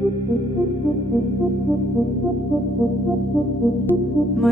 My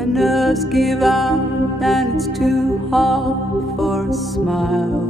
nerves give out and it's too hard for a smile.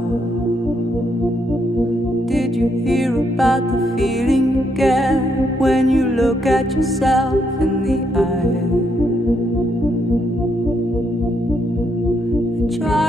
Did you hear about the feeling you get when you look at yourself in the eye? Try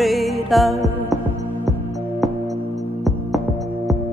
afraid of.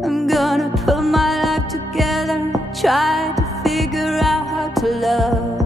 I'm gonna put my life together, try to figure out how to love.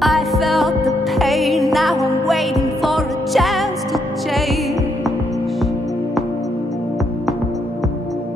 I felt the pain, now I'm waiting for a chance to change.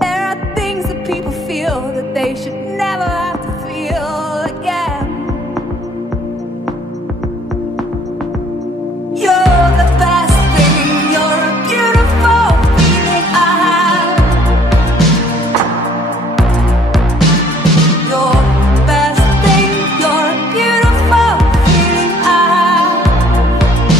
There are things that people feel that they should never